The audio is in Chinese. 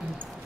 嗯。